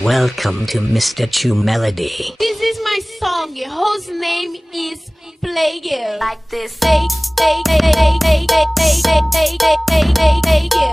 Welcome to Mr. Chu Melody. This is my song whose name is Plague. Like this. Plague, plague, plague, plague, plague, plague, plague, plague, plague, plague.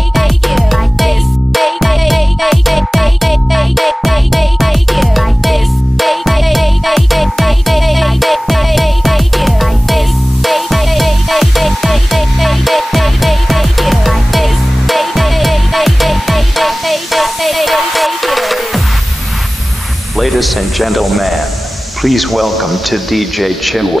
Ladies and gentlemen, please welcome to DJ Chill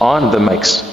on the mix.